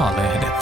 maalehdet.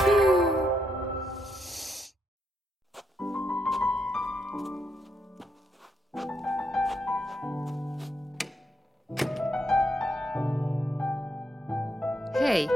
Hei,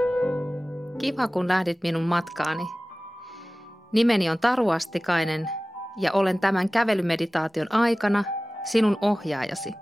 kiva kun lähdit minun matkaani. Nimeni on Taru Astikainen ja olen tämän kävelymeditaation aikana sinun ohjaajasi.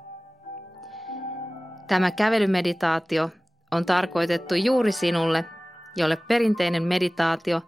Tämä kävelymeditaatio on tarkoitettu juuri sinulle, jolle perinteinen meditaatio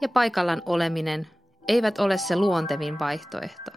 ja paikallaan oleminen eivät ole se luontevin vaihtoehto.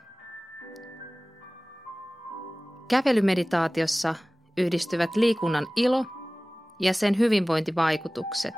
Kävelymeditaatiossa yhdistyvät liikunnan ilo ja sen hyvinvointivaikutukset,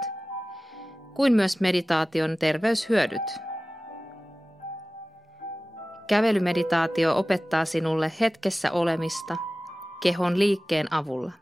kuin myös meditaation terveyshyödyt. Kävelymeditaatio opettaa sinulle hetkessä olemista kehon liikkeen avulla.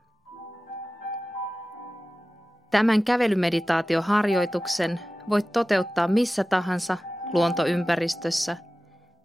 Tämän kävelymeditaatioharjoituksen voit toteuttaa missä tahansa luontoympäristössä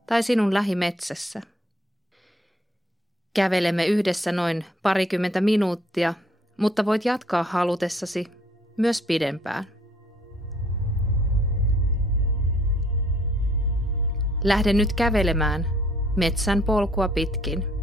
tai sinun lähimetsässä. Kävelemme yhdessä noin parikymmentä minuuttia, mutta voit jatkaa halutessasi myös pidempään. Lähde nyt kävelemään metsän polkua pitkin.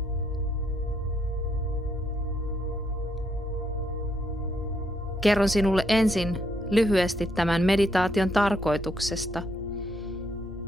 Kerron sinulle ensin lyhyesti tämän meditaation tarkoituksesta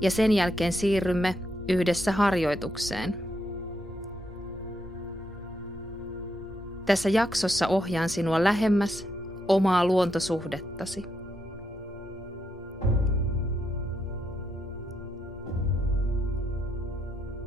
ja sen jälkeen siirrymme yhdessä harjoitukseen. Tässä jaksossa ohjaan sinua lähemmäs omaa luontosuhdettasi.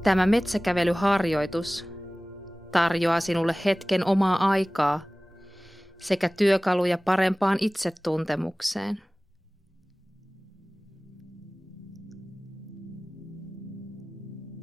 Tämä metsäkävelyharjoitus tarjoaa sinulle hetken omaa aikaa sekä työkaluja parempaan itsetuntemukseen.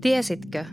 Tiesitkö,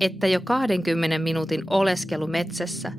että jo 20 minuutin oleskelu metsässä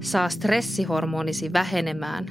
saa stressihormonisi vähenemään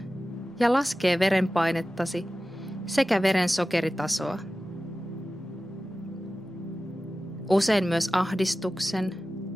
ja laskee verenpainettasi sekä verensokeritasoa? Usein myös ahdistuksen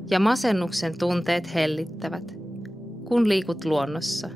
ja masennuksen tunteet hellittävät, kun liikut luonnossa.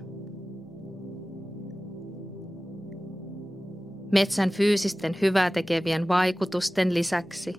Metsän fyysisten hyvää tekevien vaikutusten lisäksi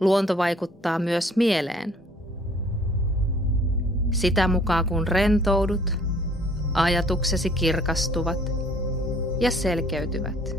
luonto vaikuttaa myös mieleen. Sitä mukaan kun rentoudut, ajatuksesi kirkastuvat ja selkeytyvät.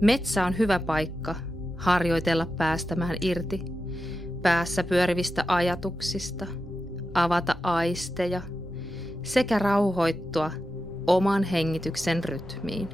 Metsä on hyvä paikka harjoitella päästämään irti päässä pyörivistä ajatuksista, avata aisteja sekä rauhoittua oman hengityksen rytmiin.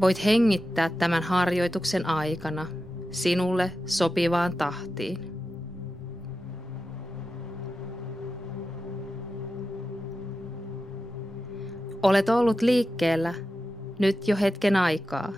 Voit hengittää tämän harjoituksen aikana sinulle sopivaan tahtiin. Olet ollut liikkeellä nyt jo hetken aikaa.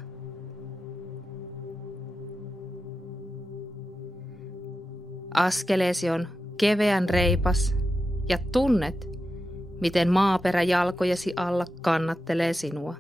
Askeleesi on keveän reipas ja tunnet, miten maaperä jalkojesi alla kannattelee sinua.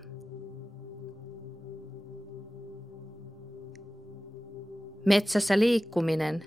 Metsässä liikkuminen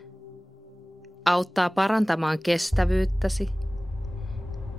auttaa parantamaan kestävyyttäsi –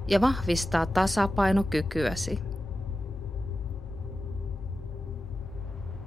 ja vahvistaa tasapainokykyäsi.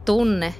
Tunne,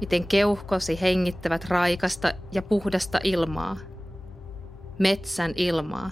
miten keuhkosi hengittävät raikasta ja puhdasta ilmaa, metsän ilmaa.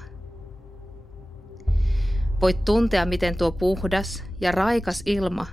Voit tuntea, miten tuo puhdas ja raikas ilma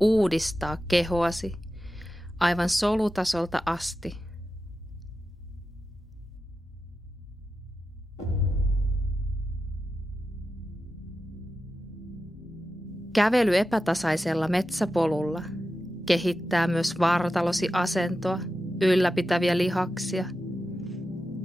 uudistaa kehoasi aivan solutasolta asti – Kävely epätasaisella metsäpolulla kehittää myös vartalosi asentoa, ylläpitäviä lihaksia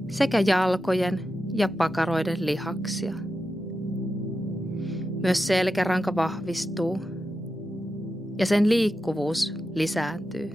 sekä jalkojen ja pakaroiden lihaksia. Myös selkäranka vahvistuu ja sen liikkuvuus lisääntyy.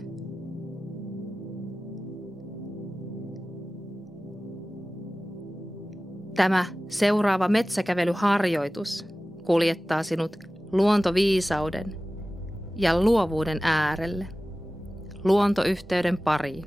Tämä seuraava metsäkävelyharjoitus kuljettaa sinut luontoviisauden ja luovuuden äärelle, luontoyhteyden pariin.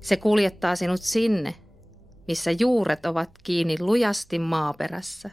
Se kuljettaa sinut sinne, missä juuret ovat kiinni lujasti maaperässä.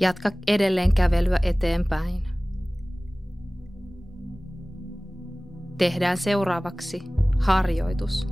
Jatka edelleen kävelyä eteenpäin. Tehdään seuraavaksi harjoitus.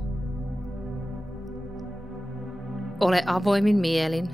Ole avoimin mielin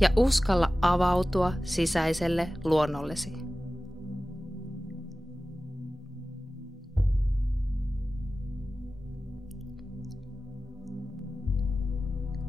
ja uskalla avautua sisäiselle luonnollesi.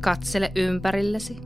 Katsele ympärillesi.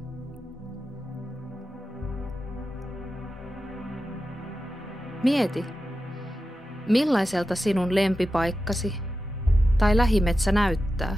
Mieti, millaiselta sinun lempipaikkasi tai lähimetsä näyttää.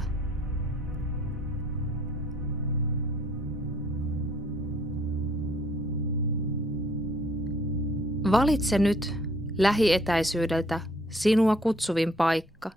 Valitse nyt lähietäisyydeltä sinua kutsuvin paikka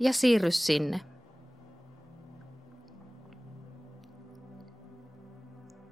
ja siirry sinne.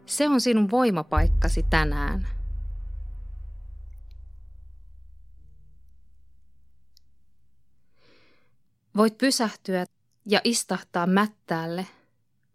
Se on sinun voimapaikkasi tänään. Voit pysähtyä ja istahtaa mättäälle,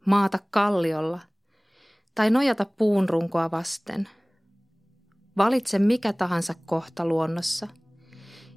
maata kalliolla tai nojata puun runkoa vasten. Valitse mikä tahansa kohta luonnossa,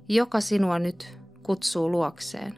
joka sinua nyt kutsuu luokseen.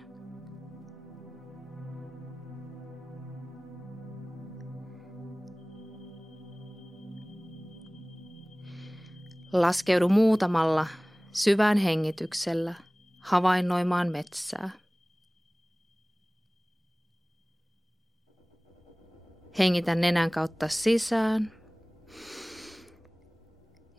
Laskeudu muutamalla syvään hengityksellä havainnoimaan metsää. Hengitä nenän kautta sisään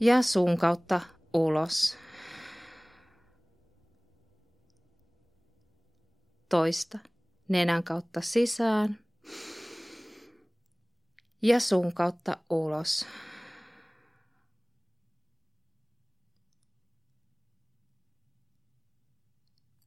ja suun kautta ulos. Toista. Nenän kautta sisään ja suun kautta ulos.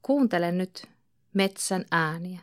Kuuntele nyt metsän ääniä.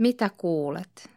Mitä kuulet?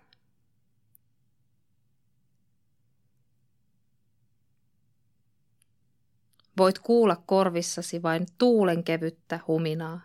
Voit kuulla korvissasi vain tuulen kevyttä huminaa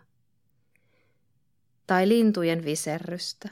tai lintujen viserrystä.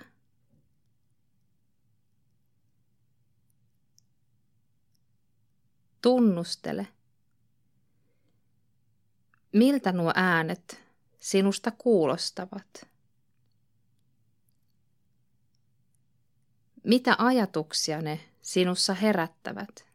Tunnustele, miltä nuo äänet sinusta kuulostavat. Mitä ajatuksia ne sinussa herättävät?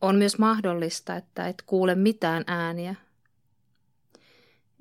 On myös mahdollista, että et kuule mitään ääniä,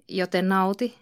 joten nauti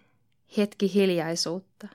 hetki hiljaisuutta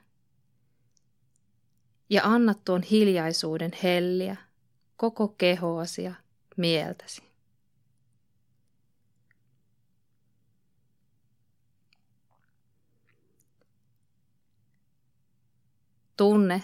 ja anna tuon hiljaisuuden helliä koko kehoasi ja mieltäsi. Tunne,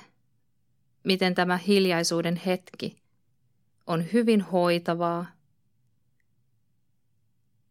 miten tämä hiljaisuuden hetki on hyvin hoitavaa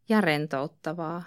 ja rentouttavaa.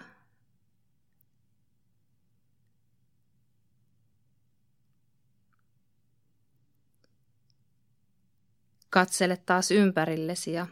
Katsele taas ympärillesi ja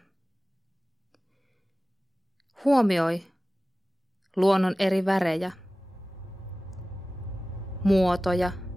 huomioi luonnon eri värejä, muotoja –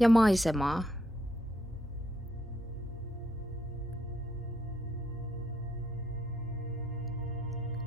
ja maisemaa.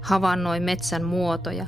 Havainnoi metsän muotoja.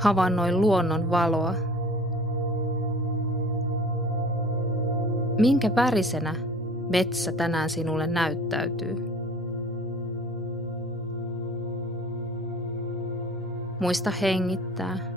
Havainnoi luonnon valoa. Minkä värisenä metsä tänään sinulle näyttäytyy? Muista hengittää.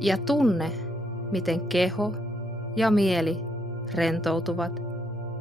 Ja tunne, miten keho ja mieli rentoutuvat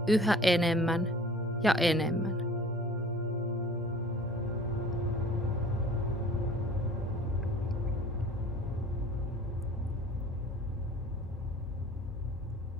yhä enemmän ja enemmän.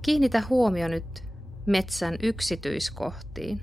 Kiinnitä huomio nyt metsän yksityiskohtiin.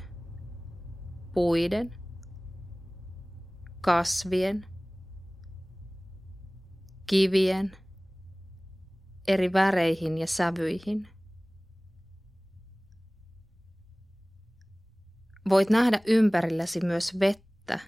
Puiden, kasvien, kivien, eri väreihin ja sävyihin. Voit nähdä ympärilläsi myös vettä,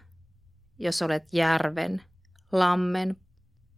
jos olet järven, lammen,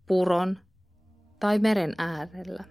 puron tai meren äärellä.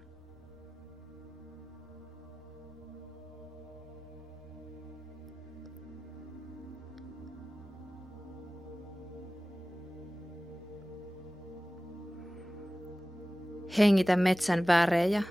Hengitä metsän värejä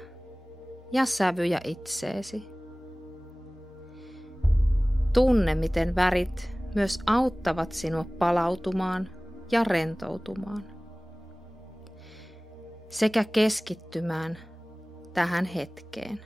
ja sävyjä itseesi. Tunne, miten värit myös auttavat sinua palautumaan ja rentoutumaan. Sekä keskittymään tähän hetkeen.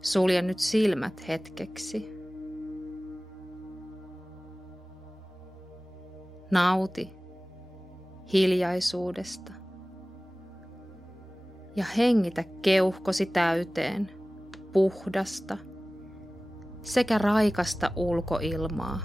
Sulje nyt silmät hetkeksi. Nauti hiljaisuudesta ja hengitä keuhkosi täyteen puhdasta sekä raikasta ulkoilmaa.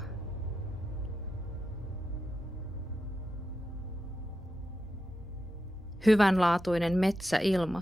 Hyvänlaatuinen metsäilma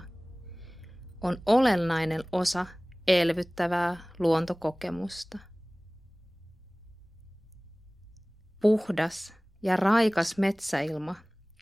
on olennainen osa elvyttävää luontokokemusta. Puhdas ja raikas metsäilma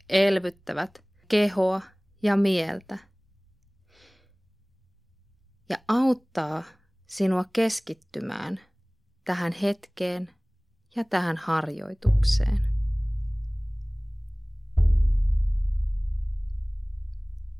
elvyttävät kehoa ja mieltä ja auttaa sinua keskittymään tähän hetkeen ja tähän harjoitukseen.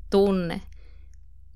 Tunne,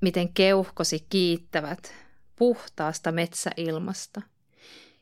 miten keuhkosi kiittävät puhtaasta metsäilmasta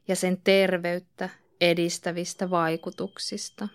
ja sen terveyttä edistävistä vaikutuksista.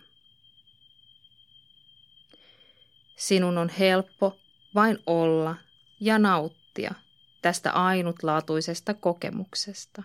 Sinun on helppo vain olla ja nauttia tästä ainutlaatuisesta kokemuksesta.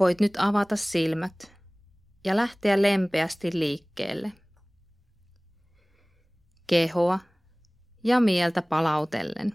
Voit nyt avata silmät ja lähteä lempeästi liikkeelle. Kehoa ja mieltä palautellen.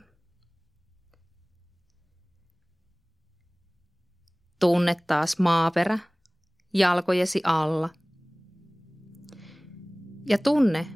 Tunne taas maaperä jalkojesi alla. Ja tunne,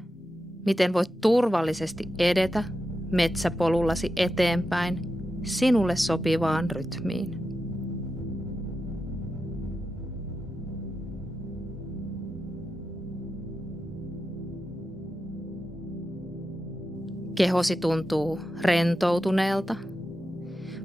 miten voit turvallisesti edetä metsäpolullasi eteenpäin sinulle sopivaan rytmiin. Kehosi tuntuu rentoutuneelta,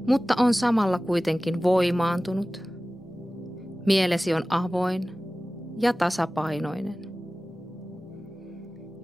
mutta on samalla kuitenkin voimaantunut. Mielesi on avoin ja tasapainoinen.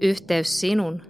Yhteys sinun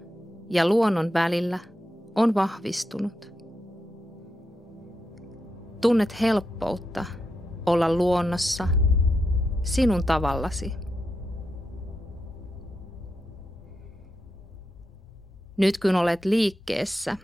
ja luonnon välillä on vahvistunut. Tunnet helppoutta olla luonnossa sinun tavallasi. Nyt kun olet liikkeessä,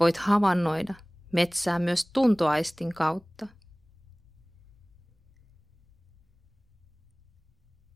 voit havainnoida metsää myös tuntoaistin kautta.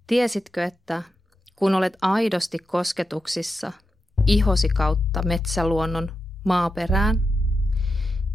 Tiesitkö, että kun olet aidosti kosketuksissa ihosi kautta metsäluonnon maaperään,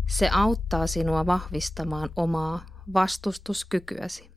se auttaa sinua vahvistamaan omaa vastustuskykyäsi.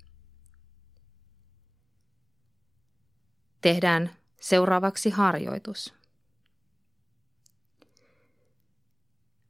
Tehdään seuraavaksi harjoitus.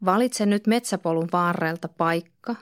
Valitse nyt metsäpolun varrelta paikka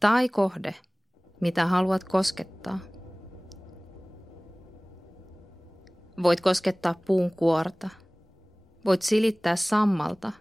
tai kohde, mitä haluat koskettaa. Voit koskettaa puun kuorta, voit silittää sammalta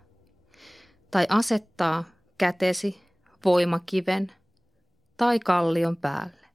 tai asettaa kätesi voimakiven tai kallion päälle.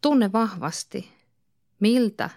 Tunne vahvasti, miltä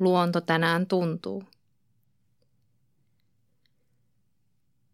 luonto tänään tuntuu?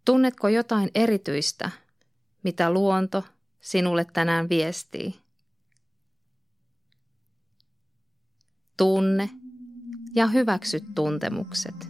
Tunnetko jotain erityistä, mitä luonto sinulle tänään viestii. Tunne ja hyväksy tuntemukset.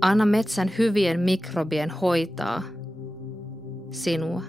Anna metsän hyvien mikrobien hoitaa sinua.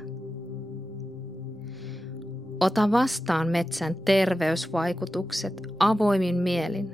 Ota vastaan metsän terveysvaikutukset avoimin mielin.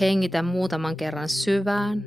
Hengitä muutaman kerran syvään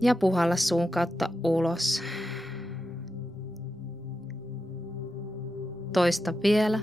ja puhalla suun kautta ulos. Toista vielä.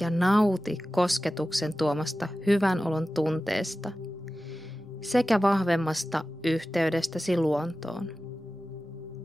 Ja nauti kosketuksen tuomasta hyvän olon tunteesta – sekä vahvemmasta yhteydestäsi luontoon.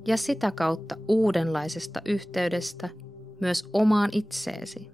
Ja sitä kautta uudenlaisesta yhteydestä myös omaan itseesi.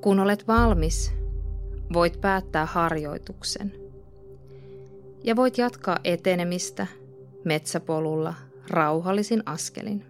Kun olet valmis, voit päättää harjoituksen ja voit jatkaa etenemistä metsäpolulla rauhallisin askelin.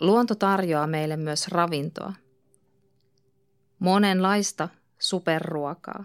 Luonto tarjoaa meille myös ravintoa. Monenlaista superruokaa,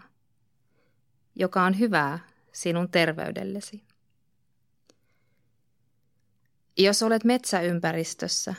joka on hyvää sinun terveydellesi. Jos olet metsäympäristössä,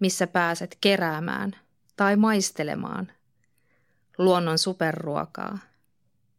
missä pääset keräämään tai maistelemaan luonnon superruokaa,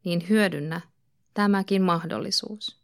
niin hyödynnä tämäkin mahdollisuus.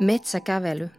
Metsäkävely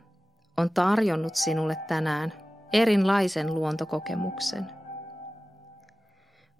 on tarjonnut sinulle tänään erinlaisen luontokokemuksen.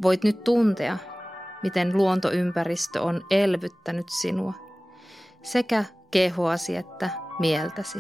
Voit nyt tuntea, miten luontoympäristö on elvyttänyt sinua, sekä kehoasi että mieltäsi.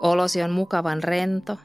Olosi on mukavan rento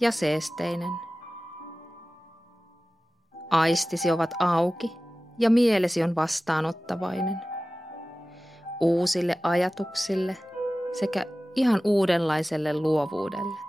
ja seesteinen. Aistisi ovat auki ja mielesi on vastaanottavainen. Uusille ajatuksille sekä ihan uudenlaiselle luovuudelle.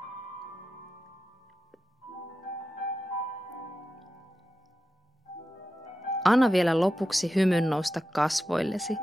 Anna vielä lopuksi hymyn nousta kasvoillesi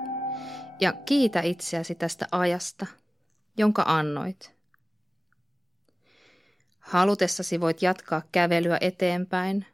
ja kiitä itseäsi tästä ajasta, jonka annoit. Halutessasi voit jatkaa kävelyä eteenpäin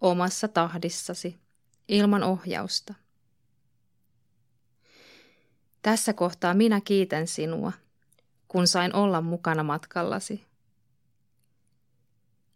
omassa tahdissasi ilman ohjausta. Tässä kohtaa minä kiitän sinua, kun sain olla mukana matkallasi.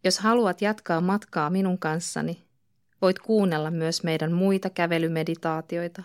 Jos haluat jatkaa matkaa minun kanssani, voit kuunnella myös meidän muita kävelymeditaatioita,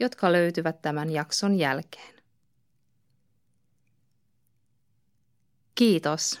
jotka löytyvät tämän jakson jälkeen. Kiitos.